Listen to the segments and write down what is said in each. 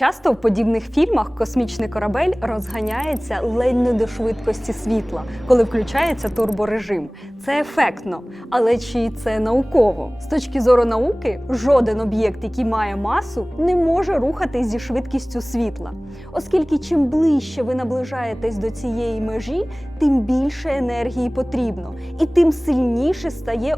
Часто в подібних фільмах космічний корабель розганяється ледь не до швидкості світла, коли включається турборежим. Це ефектно, але чи це науково? З точки зору науки, жоден об'єкт, який має масу, не може рухатись зі швидкістю світла, оскільки чим ближче ви наближаєтесь до цієї межі, тим більше енергії потрібно, і тим сильніше стає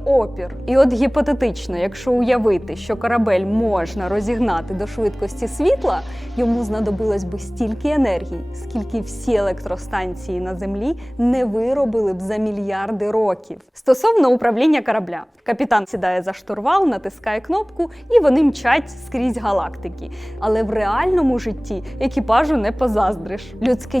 опір. І от гіпотетично, якщо уявити, що корабель можна розігнати до швидкості світла, йому знадобилось би стільки енергії, скільки всі електростанції на землі не виробили б за мільярди років. Стосовно управління корабля, капітан сідає за штурвал, натискає кнопку, і вони мчать скрізь галактики. Але в реальному житті екіпажу не позаздриш. Людське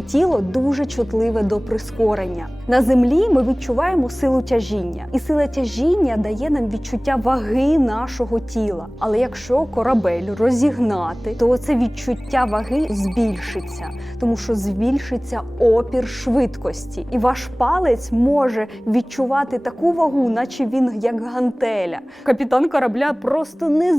тіло дуже чутливе до прискорення. На землі ми відчуваємо силу тяжіння, і сила тяжіння дає нам відчуття ваги нашого тіла. Але якщо корабель розігнати, то це відчуття ваги збільшиться, тому що збільшиться опір швидкості, і ваш палець може відчувати таку вагу, наче він як гантеля. Капітан корабля просто не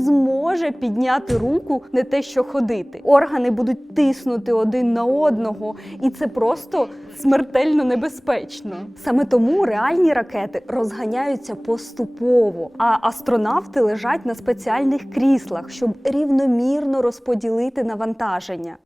зможе підняти руку, не те, що ходити. Органи будуть тиснути один на одного, і це просто смертельно небезпечно. Саме тому реальні ракети розганяються поступово, а астронавти лежать на спеціальних кріслах, щоб рівномірно розподілити навантаження.